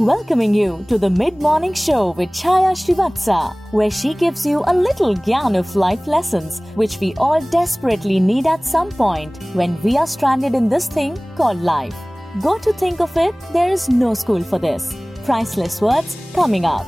welcoming you to the mid morning show with Chaya Srivatsa, where she gives you a little gyan of life lessons which we all desperately need at some point when we are stranded in this thing called life. Go to think of it, there is no school for this. Priceless words coming up.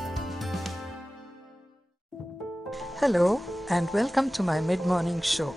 Hello, and welcome to my mid morning show.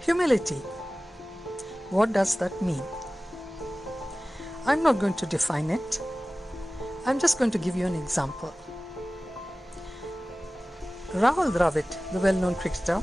Humility. What does that mean? I'm not going to define it. I'm just going to give you an example. Rahul Dravid, the well known cricketer,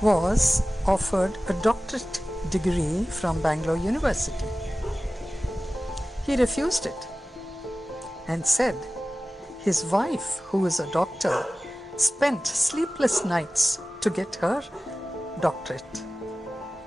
was offered a doctorate degree from Bangalore University. He refused it and said his wife, who is a doctor, spent sleepless nights to get her doctorate.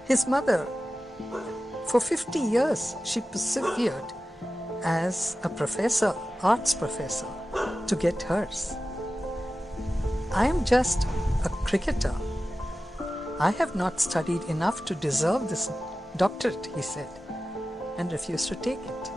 His mother for 50 years, she persevered as a professor, arts professor, to get hers. I am just a cricketer. I have not studied enough to deserve this doctorate, he said, and refused to take it.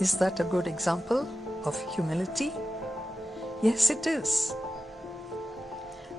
Is that a good example of humility? Yes, it is.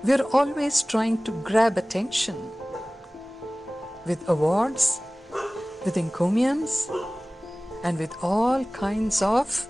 We're always trying to grab attention with awards, with encomiums, and with all kinds of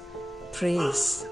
praise.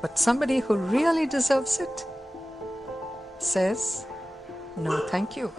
But somebody who really deserves it says, No, thank you.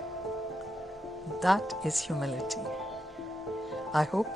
That is humility. I hope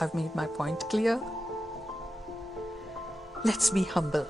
I've made my point clear. Let's be humble.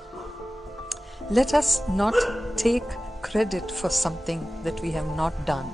Let us not take credit for something that we have not done.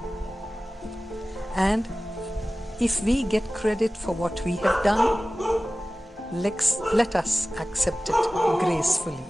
And if we get credit for what we have done, let's, let us accept it gracefully.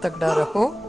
Tagda raho.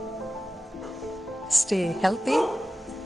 Stay healthy,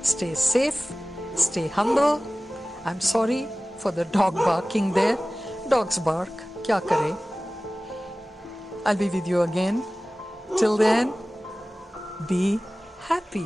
stay safe, stay humble. I'm sorry for the dog barking there. Dogs bark. Kya kare? I'll be with you again. Till then, be happy.